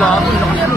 gago. Ano yan?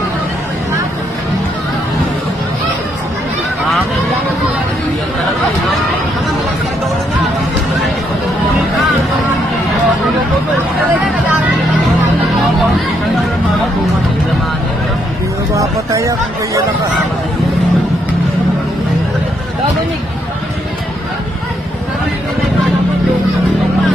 Ha? Yan talaga. Hindi mo mapataya kung kaya nakahama.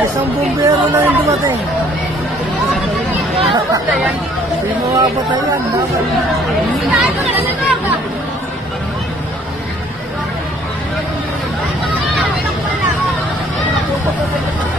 Isang bumbero na yung dumating. Hindi mo mapatayan. Dapat.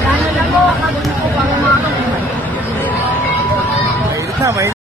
Mainit na, 那没